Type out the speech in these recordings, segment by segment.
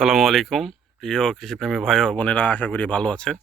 আসসালামু আলাইকুম। প্রিয় কৃষিপ্রেমী ভাই বোনেরা, আশা করি ভালো আছেন।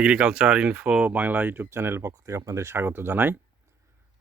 Agriculture info Bangla YouTube channel পক্ষ থেকে আপনাদের স্বাগত জানাই।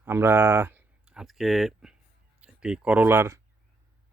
আমরা আজকে একটি করলার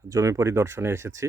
জমি পরিদর্শনে এসেছি।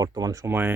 বর্তমান সময়ে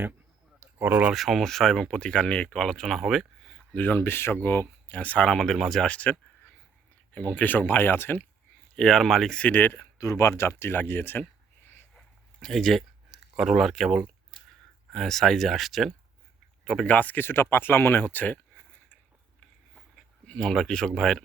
করলার সমস্যা এবং প্রতিকার নিয়ে একটু আলোচনা হবে। দুজন বিশেষজ্ঞ স্যার আমাদের মাঝে আসছেন এবং কৃষক ভাই আছেন। এ আর মালিক সিডের দুর্বার যাত্রী লাগিয়েছেন। এই যে করলার কেবল সাইজে আসছেন। তবে গাছ কিছুটা পাতলা মনে হচ্ছে। আমরা কৃষক ভাইয়ের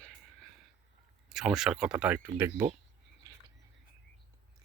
সমস্যার কথাটা একটু দেখব।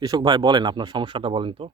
কৃষক ভাই বলেন আপনার সমস্যাটা বলেন তো।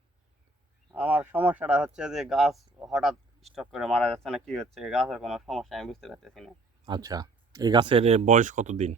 আমার সমস্যাটা হচ্ছে যে গাছ হঠাৎ স্টক করে মারা যাচ্ছে না কি হচ্ছে? গাছের কোনো সমস্যা আমি বুঝতে পারতেছি না। আচ্ছা এই গাছের বয়স কত দিন?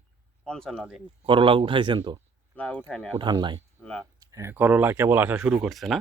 পঞ্চান্ন দিন। করলা উঠাইছেন তো? না উঠাইনি এখনও। উঠান নাই। না। করলা কেবল আসা শুরু করছে না?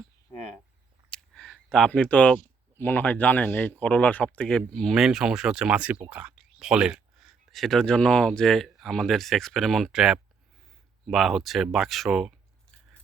তা আপনি তো মনে হয় জানেন এই করলার সব থেকে মেইন সমস্যা হচ্ছে মাছি পোকা ফলের। সেটার জন্য যে আমাদের এক্সপেরিমেন্ট ট্র্যাপ বা হচ্ছে বাক্স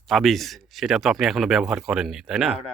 তাবিজ সেটা তো আপনি এখনও ব্যবহার করেননি তাই না? ওটা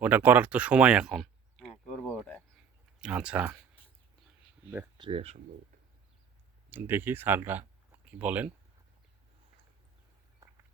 ওটা করার তো সময় এখন। হ্যাঁ করব ওটা। আচ্ছা। ব্যাকটেরিয়া সম্ভবত দেখি স্যাররা কি বলেন।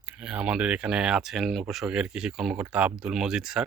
হ্যাঁ, আমাদের এখানে আছেন উপসর্গের কৃষি কর্মকর্তা আব্দুল মজিদ স্যার।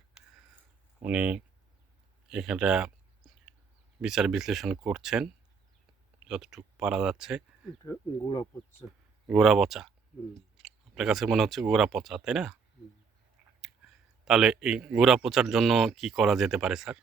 উনি এখানটা বিচার বিশ্লেষণ করছেন যতটুকু পারা যাচ্ছে। গুঁড়া পড়ছে গোড়া পচা। আপনার কাছে মনে হচ্ছে গোড়া পচা তাই না? তাহলে এই গোড়া পচার জন্য কি করা যেতে পারে স্যার?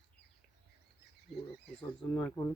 গুঁড়া পচার জন্য এখন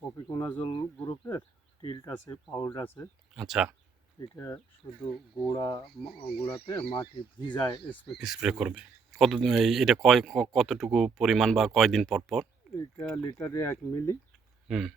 পপিকোনাজল গ্রুপের টিল্ট আছে পাউডার আছে। আচ্ছা। এটা শুধু গুঁড়া গুঁড়াতে মাটি ভিজায় স্প্রে স্প্রে করবে। কত এটা কয় ক- কতটুকু পরিমাণ বা কয়দিন পর পর? এটা লিটারে এক মিলি। হুম।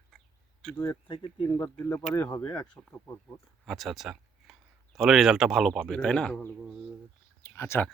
দুয়ের থেকে তিনবার দিলে পরেই হবে এক সপ্তাহ পর পর। আচ্ছা আচ্ছা। তাহলে রেজাল্টটা ভালো পাবে তাই না। আচ্ছা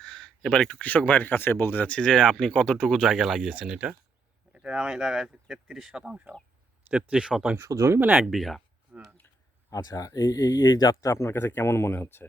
এবার একটু কৃষক ভাইয়ের কাছে বলতে চাচ্ছি যে আপনি কতটুকু জায়গা লাগিয়েছেন এটা? এটা আমি লাগাইছি তেত্রিশ শতাংশ। তেত্রিশ শতাংশ জমি মানে এক বিঘা। আচ্ছা এই এই এই যাত্রা আপনার কাছে কেমন মনে হচ্ছে?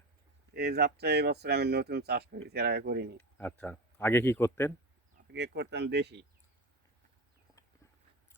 এই যাত্রা এই বছর আমি নতুন চাষ করেছি এর আগে করিনি। আচ্ছা আগে কি করতেন? আগে করতাম দেশি।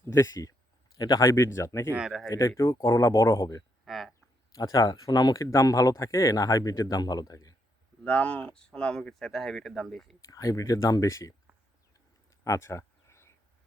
দেশি? এটা হাইব্রিড জাত নাকি? হ্যাঁ এটা একটু করলা বড় হবে। হ্যাঁ। আচ্ছা সোনামুখীর দাম ভালো থাকে না হাইব্রিডের দাম ভালো থাকে? দাম সোনামুখীর চাইতে হাইব্রিডের দাম বেশি। হাইব্রিডের দাম বেশি। আচ্ছা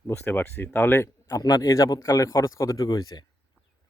বুঝতে পারছি। তাহলে আপনার এই যাবৎকালের খরচ কতটুকু হয়েছে?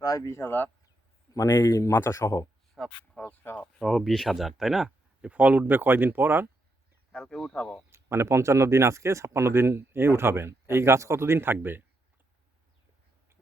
প্রায় বিশ হাজার। মানে এই মাথা সহ। সব খরচ সহ। সহ বিশ হাজার তাই না? ফল উঠবে কয়দিন পর আর? কালকে উঠাবো। মানে পঞ্চান্ন দিন আজকে ছাপ্পান্ন দিন এই উঠাবেন। এই গাছ কতদিন থাকবে?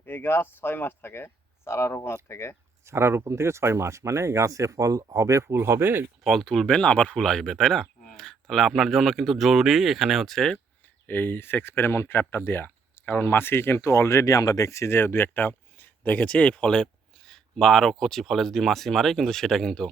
এই গাছ ছয় মাস থাকে চারা রোপণের থেকে। সারা রোপণ থেকে ছয় মাস মানে গাছে ফল হবে ফুল হবে ফল তুলবেন আবার ফুল আসবে তাই না? তাহলে আপনার জন্য কিন্তু জরুরি এখানে হচ্ছে এই সেক্সপেরিমন ট্র্যাপটা দেয়া। কারণ মাছি কিন্তু অলরেডি আমরা দেখছি যে দু একটা দেখেছি এই ফলে বা আরও কচি ফলে যদি মাছি মারে কিন্তু সেটা কিন্তু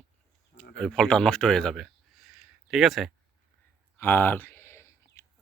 ওই ফলটা নষ্ট হয়ে যাবে। ঠিক আছে? আর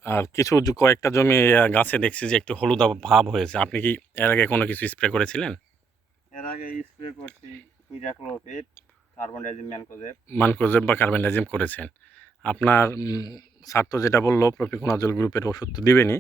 আর কিছু কয়েকটা জমি গাছে দেখছি যে একটু হলুদ ভাব হয়েছে। আপনি কি এর আগে কোনো কিছু স্প্রে করেছিলেন? এর আগে স্প্রে করছি কুইজাক্লোপিড কার্বন ডাইজিম ম্যানকোজেব মানকোজেব বা কার্বেন্ডাজিম করেছেন। আপনার স্যার তো যেটা বলল প্রপিকোনাজল গ্রুপের ওষুধ তো দিবেনই।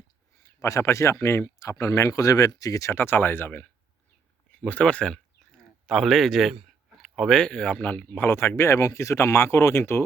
পাশাপাশি আপনি আপনার ম্যানকোজেবের চিকিৎসাটা চালায় যাবেন। বুঝতে পারছেন? তাহলে এই যে হবে আপনার ভালো থাকবে এবং কিছুটা মাকড়ও কিন্তু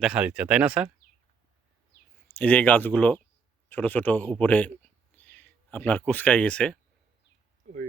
দেখা দিচ্ছে তাই না স্যার? এই যে গাছগুলো ছোট ছোট উপরে আপনার কুচকাই গেছে। ওই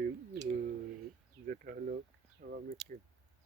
যেটা হলো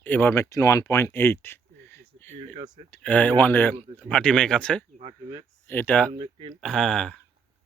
এবার ম্যাকটিন ওয়ান পয়েন্ট এইট। ওয়ান ভাটিমেক আছে। এটা হ্যাঁ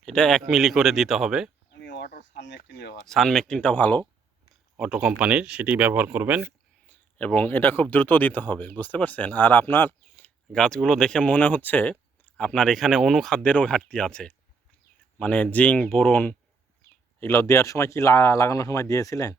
এটা এক মিলি করে দিতে হবে। সানমেকটিনটা ভালো। অটো কোম্পানির সেটি ব্যবহার করবেন এবং এটা খুব দ্রুত দিতে হবে, বুঝতে পারছেন? আর আপনার গাছগুলো দেখে মনে হচ্ছে আপনার এখানে অনুখাদ্যেরও ঘাটতি আছে। মানে জিঙ্ক, বোরন এগুলো দেওয়ার সময় কি লাগানোর সময় দিয়েছিলেন?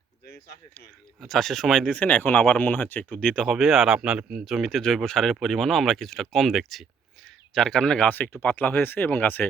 চাষের সময় দিয়েছেন, এখন আবার মনে হচ্ছে একটু দিতে হবে আর আপনার জমিতে জৈব সারের পরিমাণও আমরা কিছুটা কম দেখছি। যার কারণে গাছ একটু পাতলা হয়েছে এবং গাছে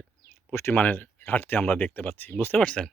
পুষ্টিমানের ঘাটতি আমরা দেখতে পাচ্ছি, বুঝতে পারছেন?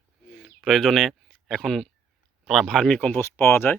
প্রয়োজনে এখন ভার্মি কম্পোস্ট পাওয়া যায়।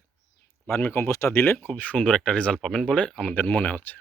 ভার্মি কম্পোস্টটা দিলে খুব সুন্দর একটা রেজাল্ট পাবেন বলে আমাদের মনে হচ্ছে।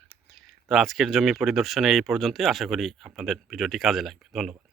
তো আজকের জমি পরিদর্শনে এই পর্যন্তই। আশা করি আপনাদের ভিডিওটি কাজে লাগবে। ধন্যবাদ।